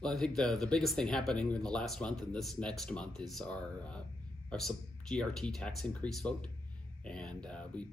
Well, I think the, the biggest thing happening in the last month and this next month is our uh, our GRT tax increase vote, and uh, we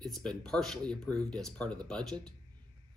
it's been partially approved as part of the budget,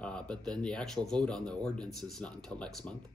uh, but then the actual vote on the ordinance is not until next month.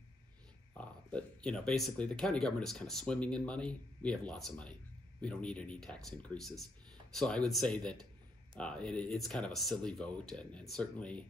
Uh, but you know, basically, the county government is kind of swimming in money. We have lots of money. We don't need any tax increases. So I would say that uh, it, it's kind of a silly vote, and, and certainly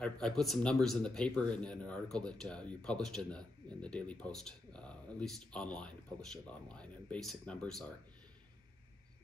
I, I, put some numbers in the paper in, in an article that uh, you published in the in the Daily Post, uh, at least online, published it online. And basic numbers are: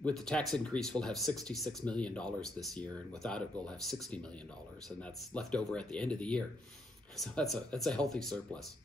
with the tax increase, we'll have sixty-six million dollars this year, and without it, we'll have sixty million dollars, and that's left over at the end of the year. So that's a that's a healthy surplus,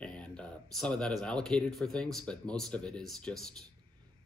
and uh, some of that is allocated for things, but most of it is just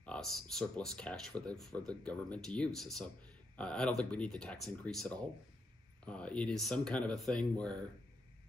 uh, surplus cash for the for the government to use. So uh, I don't think we need the tax increase at all. Uh, it is some kind of a thing where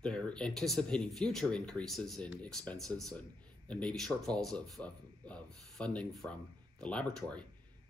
they're anticipating future increases in expenses and, and maybe shortfalls of, of, of funding from the laboratory.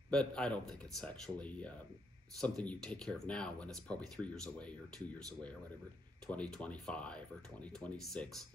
But I don't think it's actually um, something you take care of now when it's probably three years away or two years away or whatever, 2025 or 2026.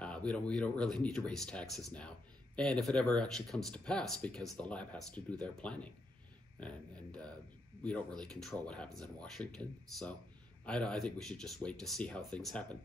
Uh, we don't we don't really need to raise taxes now. And if it ever actually comes to pass, because the lab has to do their planning, and, and uh, we don't really control what happens in Washington. So I, I think we should just wait to see how things happen.